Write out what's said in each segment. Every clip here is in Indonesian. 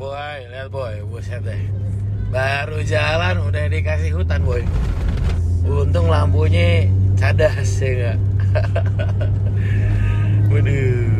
Boy, lihat boy, buset deh. Baru jalan udah dikasih hutan boy. Untung lampunya cadas ya enggak. Waduh.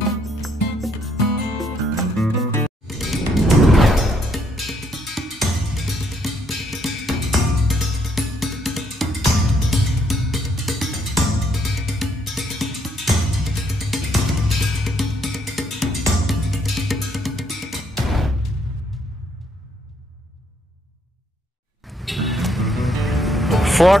Fort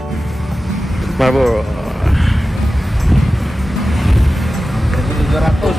Marlboro 1700 tuh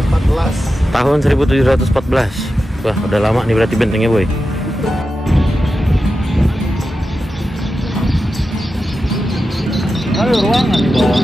1714 tahun 1714. Wah, udah lama nih berarti bentengnya, boy. ada ruangan di bawah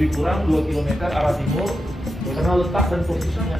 Lebih kurang 2 km arah timur karena letak dan posisinya.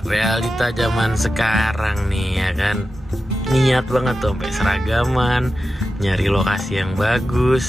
Realita zaman sekarang nih ya kan. Niat banget tuh sampai seragaman, nyari lokasi yang bagus.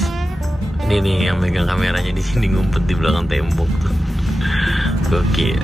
Ini nih yang megang kameranya di sini ngumpet di belakang tembok tuh. Gokil.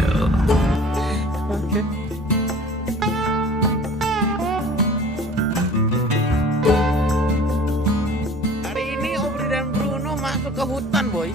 Hari ini Obri dan Bruno masuk ke hutan, boy.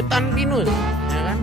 Hutan pinus, ya kan?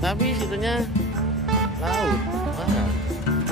Tapi situnya laut. Mana?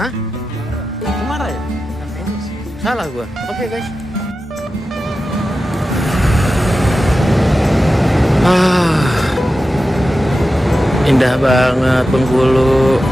Hah? Ke mana ya? Salah gua. Oke, guys. Ah. Indah banget Bengkulu.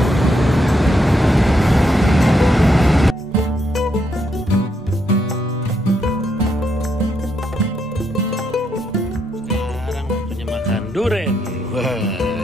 Duren. Wah,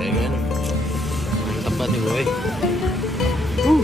ya kan? Banget nih, boy. Uh.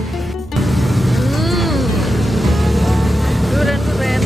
Duren, duren.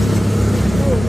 Uh.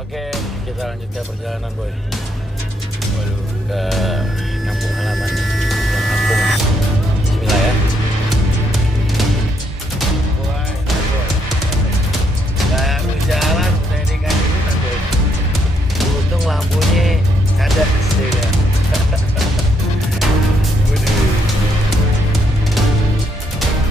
Oke, kita lanjut ke perjalanan, boy.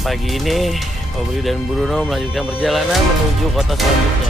Pagi ini Obri dan Bruno melanjutkan perjalanan menuju kota selanjutnya.